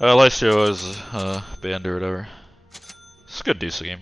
Uh, Lystro is uh, banned or whatever. It's a good Dusa game.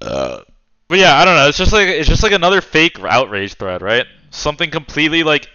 Uh, but yeah, I don't know. It's just like it's just like another fake outrage thread, right? Something completely like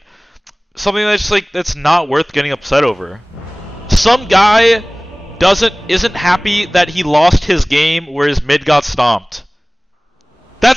something that's like that's not worth getting upset over. Some guy doesn't isn't happy that he lost his game where his mid got stomped.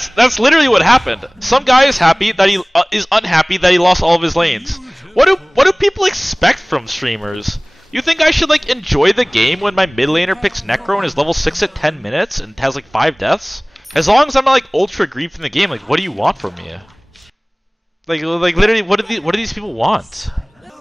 That's that's literally what happened. Some guy is happy that he uh, is unhappy that he lost all of his lanes. What do what do people expect from streamers? You think I should like enjoy the game when my mid laner picks Necro and is level 6 at 10 minutes and has like 5 deaths? As long as I'm like ultra grief in the game, like what do you want from me? Like like literally what do these what do these people want?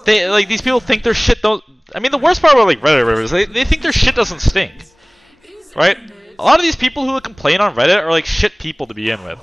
They like these people think their shit don't I mean the worst part about like Reddit is they, they think their shit doesn't stink. Right? A lot of these people who complain on Reddit are like shit people to begin with.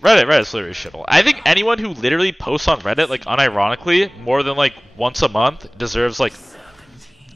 Reddit, Reddit's literally shithole. I think anyone who literally posts on Reddit, like unironically, more than like once a month, deserves like,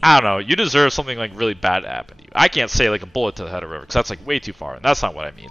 I don't know, you deserve something like really bad to happen to you. I can't say like a bullet to the head or whatever, because that's like way too far, and that's not what I mean.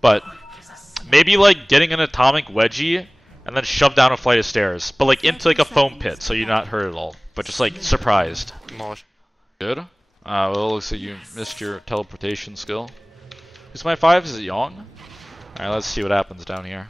But maybe like getting an atomic wedgie and then shove down a flight of stairs, but like into like a foam pit, so you're not hurt at all, but just like surprised. Good. Uh, well, looks like you missed your teleportation skill. Who's my five? Is it Yong? Alright, let's see what happens down here.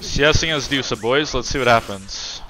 CSing as Dusa, boys. Let's see what happens.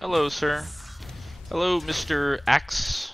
Hello, sir. Hello, Mr. Axe.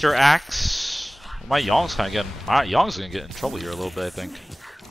Mr. Axe. My Yong's kind of getting. My Yong's gonna get in trouble here a little bit, I think.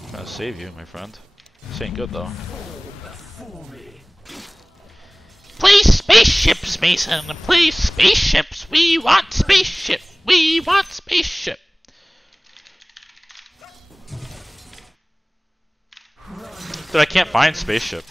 I'm gonna save you, my friend. This ain't good though. Please spaceships, Mason. Please spaceships. We want spaceship. We want spaceship. Dude, I can't find spaceship.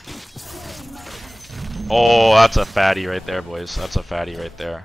Oh, that's a fatty right there, boys. That's a fatty right there.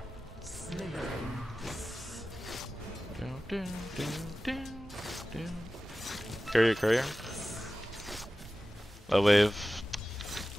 Courier, courier. Low wave.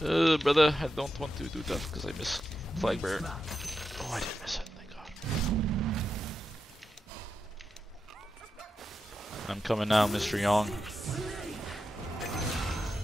Uh, brother, I don't want to do that because I miss flag bearer. Oh, I didn't miss it. Thank God. I'm coming now, Mr. Young.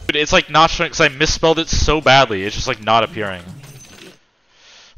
Dude, it's like not showing because I misspelled it so badly. It's just like not appearing.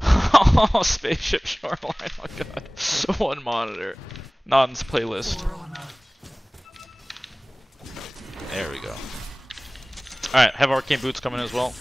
oh, spaceship shoreline. Oh god. One monitor. Non's playlist. There we go. Alright, have arcane boots coming as well.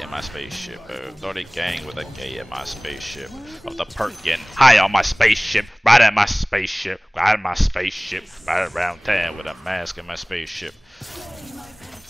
In my spaceship. Nordic gang with a gay in my spaceship. Of the Perkin. High on my spaceship. Right at my spaceship. Right at my spaceship. Right around town with a mask in my spaceship.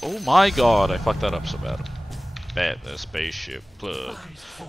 Oh my god, I fucked that up so bad. Bad, the spaceship plug.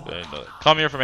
Uh, Come here from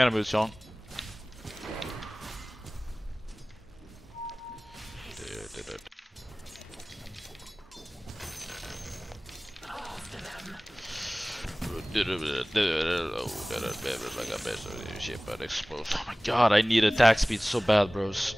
Oh my god, I need attack speed so bad, bros.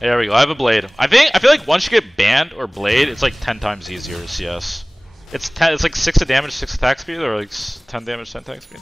There we go. I have a blade. I think I feel like once you get banned or blade, it's like ten times easier CS. It's ten. It's like six of damage, six attack speed, or like ten damage, ten attack speed.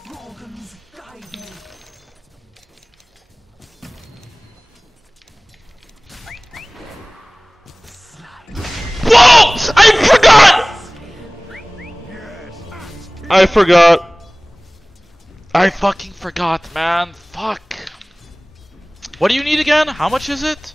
I forgot. I fucking forgot, man. Fuck. What do you need again? How much is it?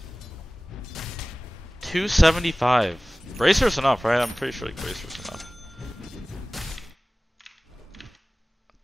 275. Bracer's enough, right? I'm pretty sure like Bracer's enough.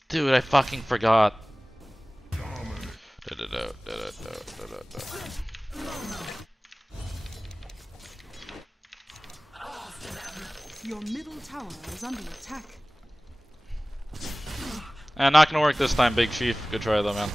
Dude, I fucking forgot. Your middle tower is under attack. Uh, not gonna work this time, Big Chief. Good try though, man.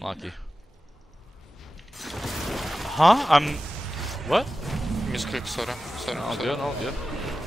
Lucky. Huh? I'm. What? Misclick, sorry. Sorry, All sorry. good, all good.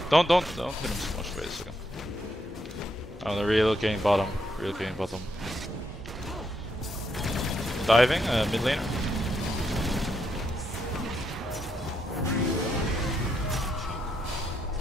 Don't, don't, don't hit him so much. Wait a second. Oh, they're relocating bottom. Relocating bottom. Diving, uh, mid laner.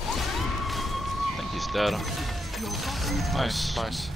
I think he's dead. Nice. Nice.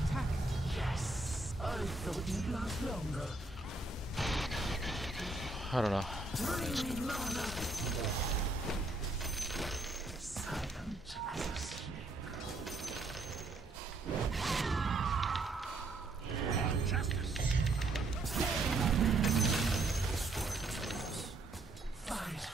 I don't know.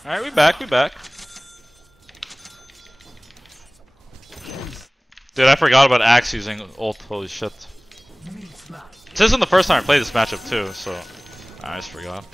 Alright, we back, we back. Dude, I forgot about Axe using ult, holy shit. This isn't the first time I played this matchup too, so I just forgot.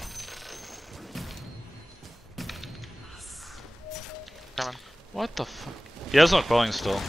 Coming. What the fuck? He has no quelling still.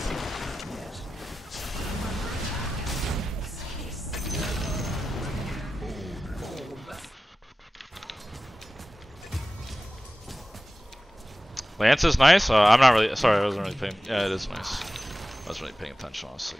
Lance is nice. Uh, I'm not really. Sorry, I wasn't really paying. Yeah, it is nice. I wasn't really paying attention, honestly.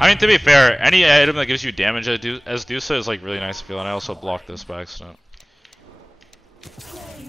I mean, to be fair, any item that gives you damage as Du- as Dusa is like really nice to feel, and I also blocked this by accident.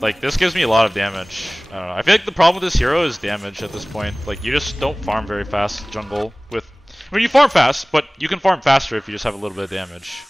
Like, this gives me a lot of damage. I don't know. I feel like the problem with this hero is damage at this point. Like, you just don't farm very fast jungle with... I mean, you farm fast, but you can farm faster if you just have a little bit of damage.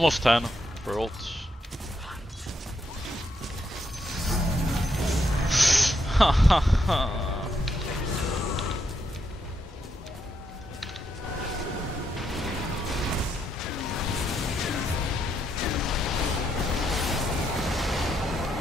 Almost 10 for ult.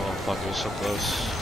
Oh, fuck, it was so close.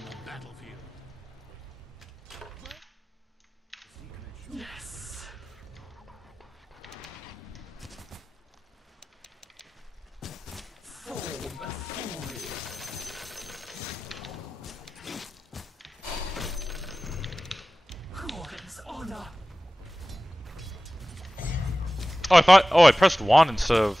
Oh, I thought. Oh, I pressed one instead of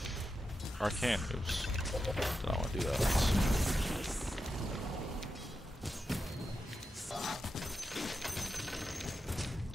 arcane. Oops. Did not want to do that.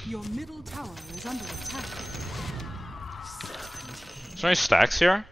Your middle tower is under attack. Is there any stacks here?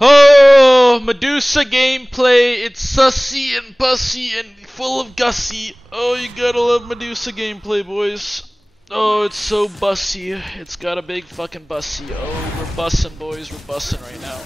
Oh, Medusa gameplay. It's sussy and bussy and full of gussy. Oh, you gotta love Medusa gameplay, boys. Oh, it's so bussy. It's got a big fucking bussy. Oh, we're bussing, boys. We're bussing right now.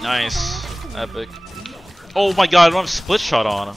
Nice. Epic. Oh my god, I don't have split shot on.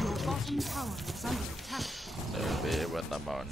Your bottom tower is under attack. When the morning.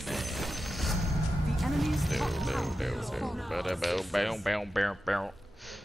The enemy's top tower has fallen.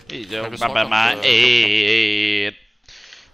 He's over by my to- head.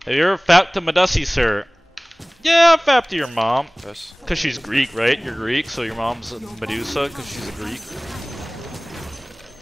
Have you ever fapped to Medusi, sir? Yeah, I fapped to your mom. Yes. Because she's Greek, right? You're Greek, so your mom's Medusa because she's a Greek.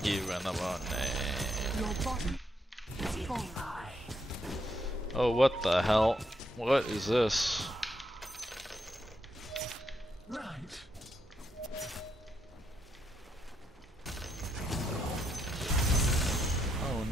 You and the morning. Your bottom has fallen. Oh, what the hell? What is this?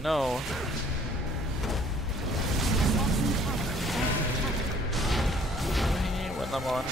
No. When I'm on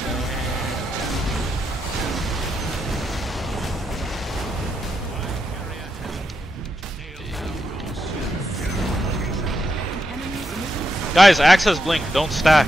Guys, has blink. Don't stack.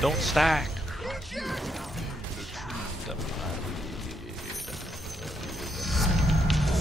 Don't stack.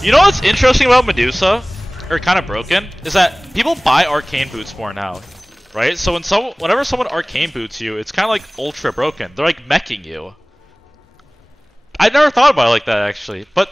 You know what's interesting about Medusa, or kind of broken, is that people buy arcane boots more now, right? So when some, whenever someone arcane boots you, it's kind of like ultra broken. They're like meching you. I never thought about it like that actually, but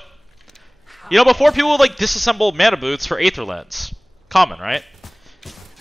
you know, before people would like disassemble mana boots for Aether Lens, common, right?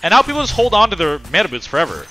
And now people just hold on to their mana boots forever.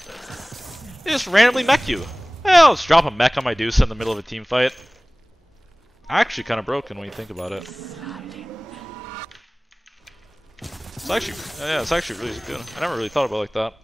They just randomly mech you. Well, let's drop a mech on my Deuce in the middle of a team fight. Actually, kind of broken when you think about it. It's actually, yeah, it's actually really good. I never really thought about like that.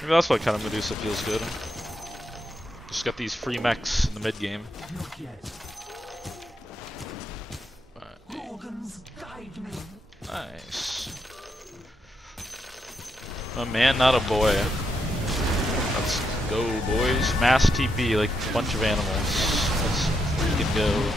Maybe that's why kind of Medusa feels good. Just got these free mechs in the mid game. Nice. A man, not a boy. Let's go, boys. Mass TP like a bunch of animals. Let's freaking go.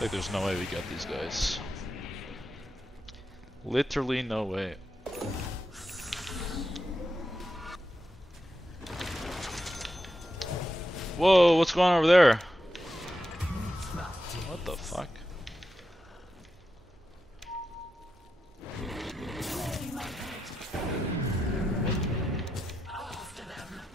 Like there's no way we got these guys. Literally no way. Whoa, what's going on over there? What the fuck?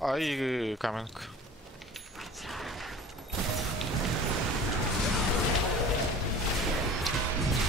Are you coming.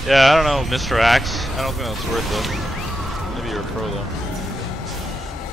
Yeah, I don't know, Mr. Axe. I don't think that's worth it. Maybe you're a pro though.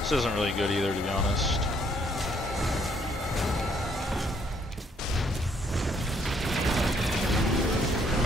This isn't really good either, to be honest.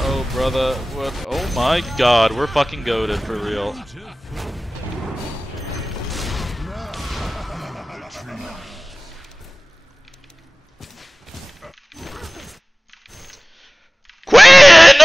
Oh, brother, what? Oh my god, we're fucking goaded for real. Quinn!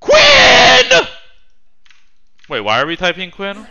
Quinn! Wait, why are we typing Quinn?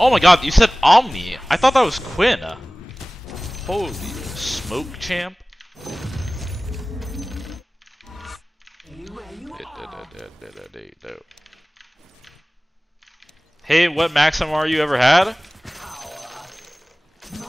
Oh my god, you said Omni. I thought that was Quinn. Holy smoke champ. Hey, what maximum are you ever had?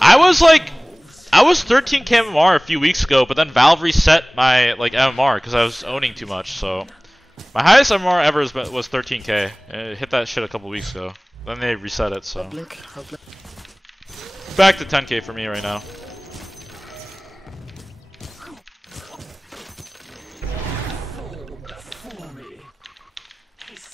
I was like, I was 13k MMR a few weeks ago, but then Valve reset my like MMR because I was owning too much. So my highest MMR ever was, was 13k. It hit that shit a couple weeks ago. Then they reset it. So back to 10k for me right now.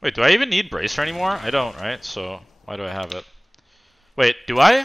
Wait, do I even need Bracer anymore? I don't, right? So, why do I have it? Wait, do I?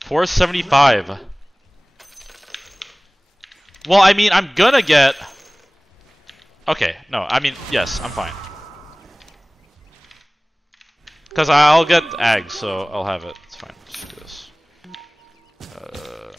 475. Well, I mean, I'm gonna get... Okay, no, I mean, yes, I'm fine. Because I'll get Ag, so I'll have it. It's fine. Just do this. Uh...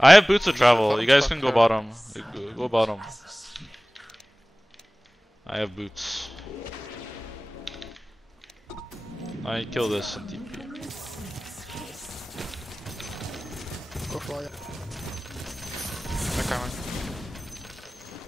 I have boots of travel. You guys can go bottom. Go bottom. I have boots. I kill this and TP. Go for it. Coming.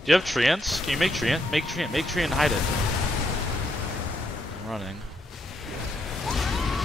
Do you have treants? Can you make treant? Make treant. Make treant. Hide it. I'm running.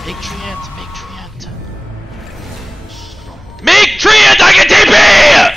Make treant, make treant. Make treant. I can TP.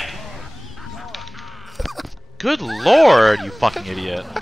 Good lord, you fucking idiot. How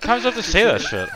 times do I have to say that shit?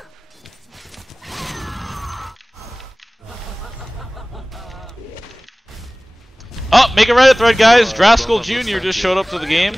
Make a Reddit thread, guys. Draskell Jr. just showed up to the game.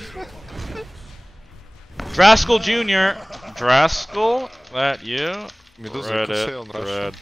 Draskell Jr. Draskell, that you? Medusa, you could say Reddit on Russian. thread.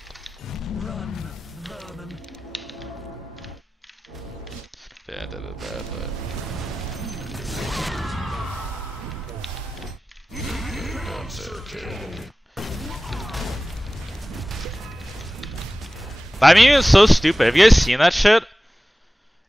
Da, da, da, da, da. I mean, it's so stupid. Have you guys seen that shit?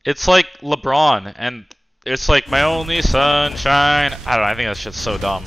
It's like LeBron, and it's like my only sunshine. I don't know. I think that shit's so dumb.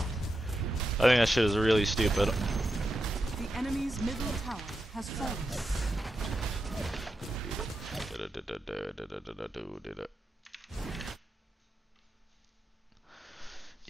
I think that shit is really stupid. The enemy's middle tower has fallen.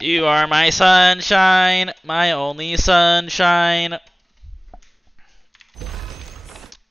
You are my sunshine, my only sunshine.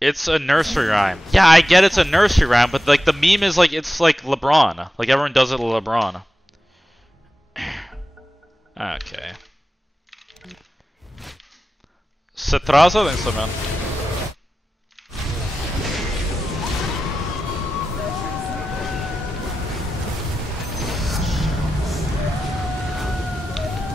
It's a nursery rhyme. Yeah, I get it's a nursery rhyme, but like the meme is like it's like LeBron. Like everyone does it LeBron. okay. Citraza, thanks so man.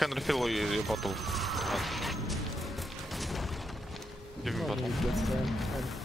Can refill your, your bottle. Give me bottle.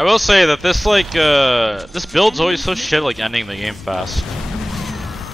I will say that this like uh this build's always so shit like ending the game fast.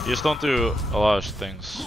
You just don't do a lot of things.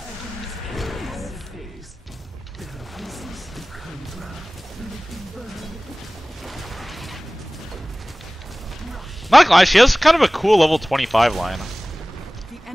Not gonna lie, she has kind of a cool level 25 line.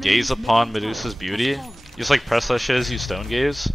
Gaze upon Medusa's beauty. You just like press that shit as you stone gaze.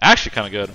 Actually kinda good.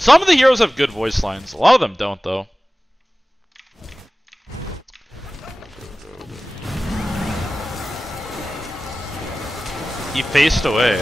Some of the heroes have good voice lines, a lot of them don't though. He faced away.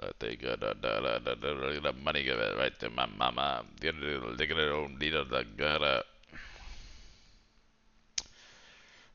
Uh, got uh, the, the, the, the money give it right to my mama. It, get own leader the gotta.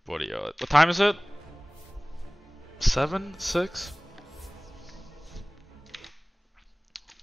What are you? What time is it? Seven, six.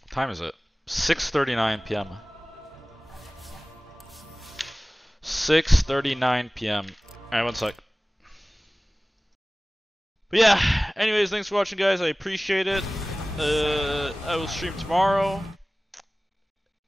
What time is it? Six thirty-nine p.m. Six thirty-nine p.m. All right, one sec. But yeah, anyways, thanks for watching, guys. I appreciate it. Uh, I will stream tomorrow.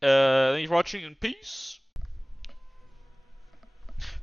Uh, thank you for watching, and peace.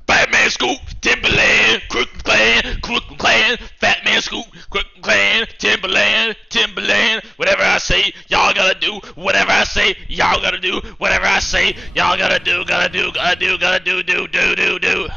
Fat Man Scoop, Timbaland, Crooked Clan, Crooked Clan, Fat Man Scoop, Crooked Clan, Timbaland, Timbaland, whatever I say, y'all gotta do, whatever I say, y'all gotta do, whatever I say, y'all gotta do, gotta do, gotta do, gotta do, do, do, do, do.